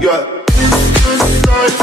Yeah. It's just you,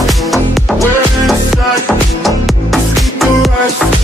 we're. Keep the eyes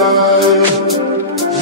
time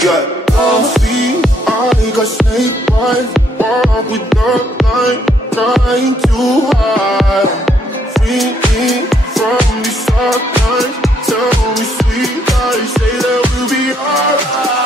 Got all feet, I got snake bite Walk with the blind, trying to hide me from the sidelines Tell me sweet lies, say that we'll be alright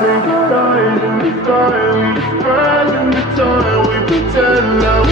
Take the time, in the time, we spend in the time We pretend that